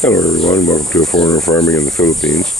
Hello everyone, welcome to A Foreigner Farming in the Philippines.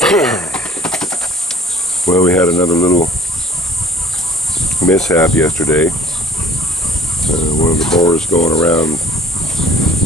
well, we had another little mishap yesterday. Uh, one of the boars going around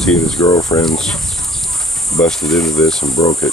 seeing his girlfriends busted into this and broke it.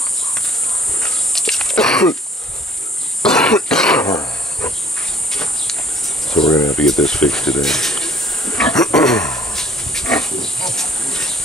so we're going to have to get this fixed today.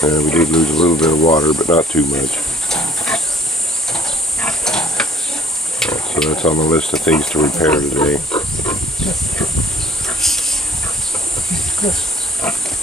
We did lose a little bit of water, but not too much. So that's on the list of things to repair today.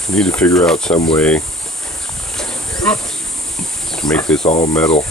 We need to figure out some way to make this all metal.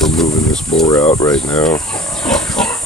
We're moving this boar out right now,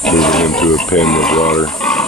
moving into a pen with water.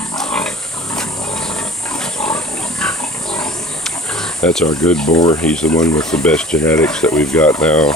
That's our good boar. He's the one with the best genetics that we've got now.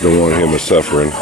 Don't want him a suffering.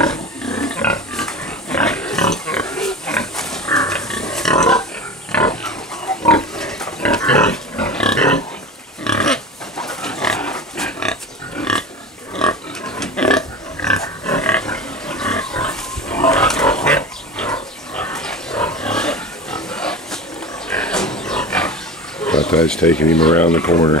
That taking him around the corner.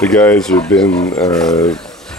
The guys have been, uh,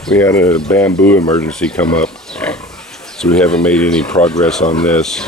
we had a bamboo emergency come up, so we haven't made any progress on this.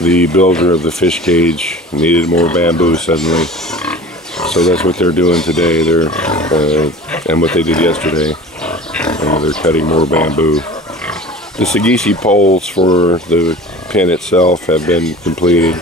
The builder of the fish cage needed more bamboo suddenly, so that's what they're doing today. They're uh, and what they did yesterday. Uh, they're cutting more bamboo. The Sagisi poles for the pen itself have been completed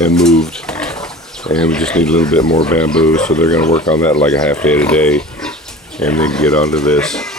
and moved. And we just need a little bit more bamboo, so they're going to work on that like a half day today and then get onto this.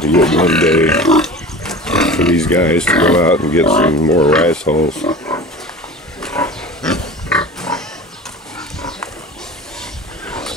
To get one day for these guys to go out and get some more rice hulls.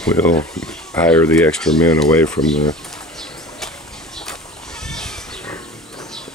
We'll hire the extra men away from the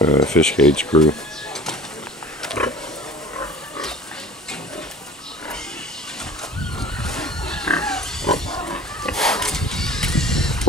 uh, fish cage crew.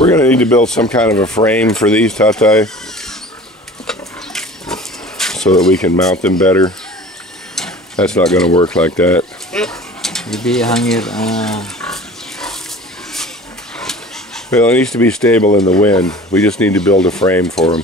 We're going to need to build some kind of a frame for these tatai so that we can mount them better. That's not going to work like that. Maybe hangir uh, Well, it needs to be stable in the wind. We just need to build a frame for them.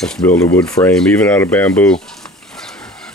Let's build a wood frame, even out of bamboo.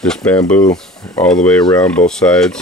Just bamboo all the way around both sides,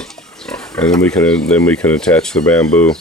and then we can then we can attach the bamboo.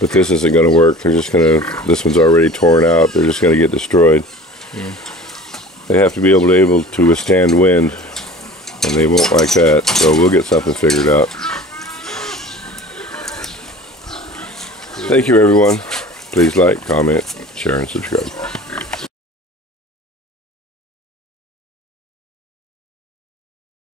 But this isn't going to work. They're just going to. This one's already torn out. They're just going to get destroyed. Yeah. They have to be able to able to withstand wind, and they won't like that. So we'll get something figured out. Thank you, everyone. Please like, comment, share, and subscribe.